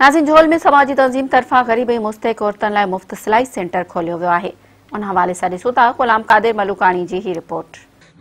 नाज़िन झोल में समाजी तंज़ीम तरफ़ा ग़रीब ऐं मुस्तक औरतुनि लाइ मुफ़्त सिलाई सेंटर खोलियो वियो आहे उन हवाले सां ॾिसूं ग़ुलाम क़ादिर मलुकाणी जी ही report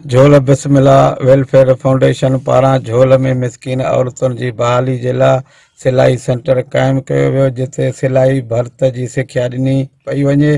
Jhol Bismillah welfare foundation पारां झोल में मिसकिन औरतुनि जी बहाली जे सिलाई सेंटर क़ाइमु कयो वियो जिते सिलाई भर्त जी सिखिया ॾिनी पई वञे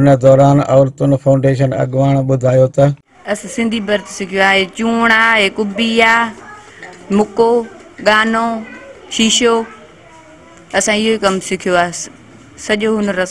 उन दौरान औरतुनि फाउंडेशन अॻवाण ॿुधायो त असां सिंधी भर्त सिखियो आहे चूण आहे कुबी मुको गानो शीशो असां यो कम सीखो सिखियो हुनर अस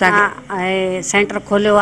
सेंटर खोलो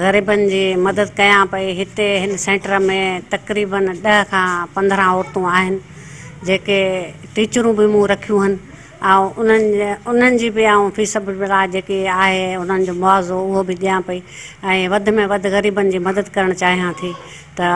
गरीबन की मदद क्या पई हिते हिन सेंटर में तक़रीबन दह का पंद्रह औरतू आन जे टीचरू भी मूँ रखियूं आहिनि ऐं उन्हनि जी है ऐं मुआवज़ो उहो भी दें पी ऐं में वधि गरीबन की मदद करणु चाहें थी तो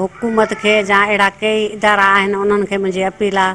हुकूमत के जा अहिड़ा कई इदारा आहिनि उन्हनि अपील आ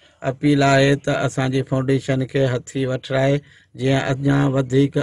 अपील है असि फाउंडेशन के हथी वाए जो अञा वधीक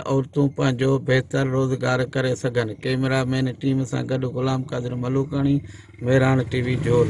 रोज़गार कर सघनि कैमरामैन टीम से गॾु ग़ुलाम कादिर मलुकणी मेहरान टीवी जोर